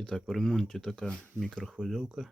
І так, в ремонті така мікрохвильовка.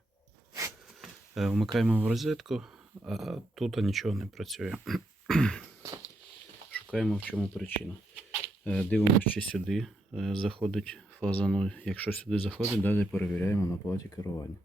Е, Вмикаємо в розетку, а тут нічого не працює. Шукаємо в чому причина. Е, Дивимося, чи сюди е, заходить фаза 0. Якщо сюди заходить, далі перевіряємо на платі керування.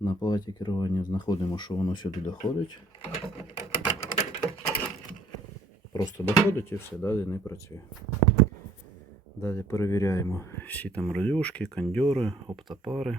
На платі керування знаходимо, що воно сюди доходить. Просто доходить і все, далі не працює. Далі перевіряємо всі там радюшки, кондьори, оптопари.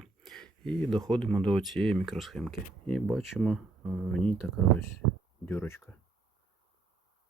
І доходимо до цієї мікросхемки. І бачимо е, в ній така ось дюрочка.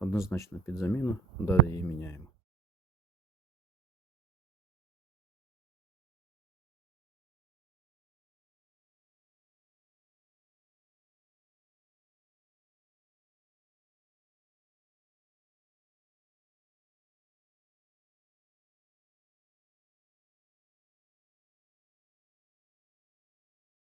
Однозначно під заміну, далі її міняємо.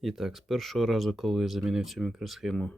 І так, з першого разу, коли я замінив цю мікросхему,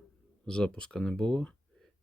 запуска не було,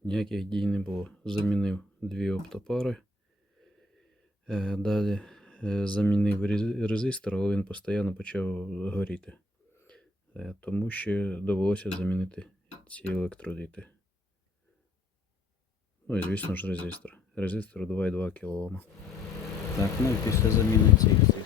ніяких дій не було. Замінив дві оптопари. Е, Далі е, замінив резистор, але він постійно почав горіти. Е, Тому що довелося замінити ці електроліти. Ну і звісно ж резистор. Резистор 2,2 кОм. Так, ну і після заміни цих цих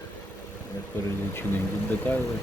перелічених деталей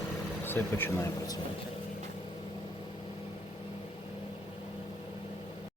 все починає працювати.